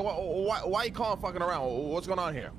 Why, why, why you calling fucking around? What's going on here?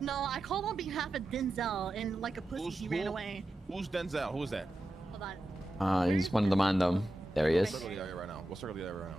No, I called on behalf of Denzel, and like a pussy, Who's- he ran who? away. Who's Denzel? Who's that? Hold on. Uh, he's one of the mandem. There he What is. circle you at right now? What circle you at right now?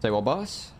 Say what, boss?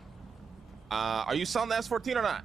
Uh, are you selling the S14 or not?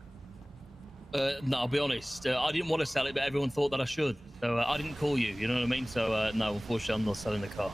Uh, no, I'll be honest. Uh, I didn't want to sell it, but everyone thought that I should. So uh, I didn't call you. You know what I mean? So uh, no, unfortunately, I'm not selling the car.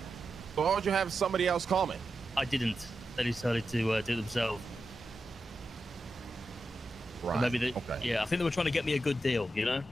So why would you have somebody else call me? I didn't. They decided to uh, do it themselves. Or Right. Maybe they. Okay. Yeah, I think they were trying to get me a good deal. You know?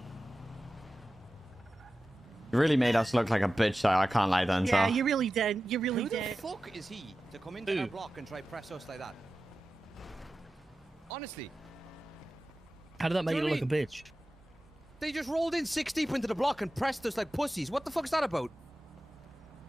You really made us look like a bitch, though. I can't lie, Denzel. Yeah, you really did. You really Who the did. fuck is he to come into Who? our block and try press us like that? Honestly, How did that make you you look like a bitch? they just rolled in six deep into the block and pressed us like pussies. What the fuck's that about?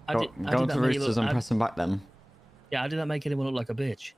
I did, how go did to that make Roosters look, and how- press them back then. Yeah, how did that make anyone look like a bitch?